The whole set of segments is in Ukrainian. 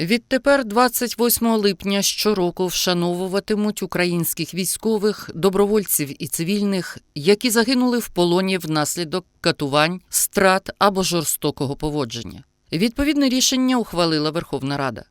Відтепер, 28 липня щороку вшановуватимуть українських військових, добровольців і цивільних, які загинули в полоні внаслідок катувань, страт або жорстокого поводження. Відповідне рішення ухвалила Верховна Рада.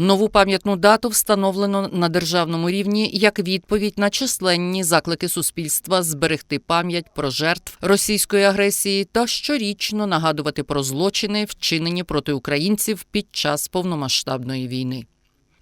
Нову пам'ятну дату встановлено на державному рівні як відповідь на численні заклики суспільства зберегти пам'ять про жертв російської агресії та щорічно нагадувати про злочини, вчинені проти українців під час повномасштабної війни.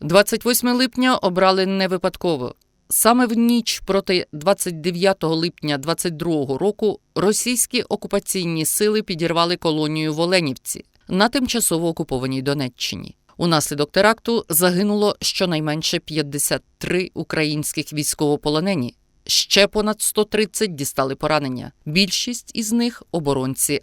28 липня обрали не випадково. Саме в ніч проти 29 липня 22 року російські окупаційні сили підірвали колонію в Оленівці на тимчасово окупованій Донеччині. Унаслідок теракту загинуло щонайменше 53 українських військовополонені. Ще понад 130 дістали поранення. Більшість із них оборонці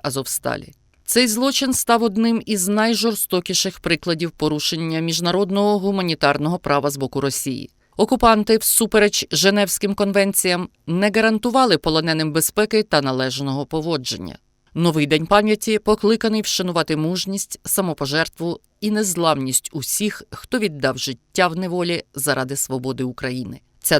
Азовсталі. Цей злочин став одним із найжорстокіших прикладів порушення міжнародного гуманітарного права з боку Росії. Окупанти, всупереч Женевським конвенціям, не гарантували полоненим безпеки та належного поводження. Новий день пам'яті покликаний вшанувати мужність, самопожертву і незламність усіх, хто віддав життя в неволі заради свободи України. Ця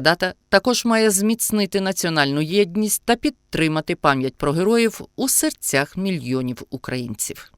дата також має зміцнити національну єдність та підтримати пам'ять про героїв у серцях мільйонів українців.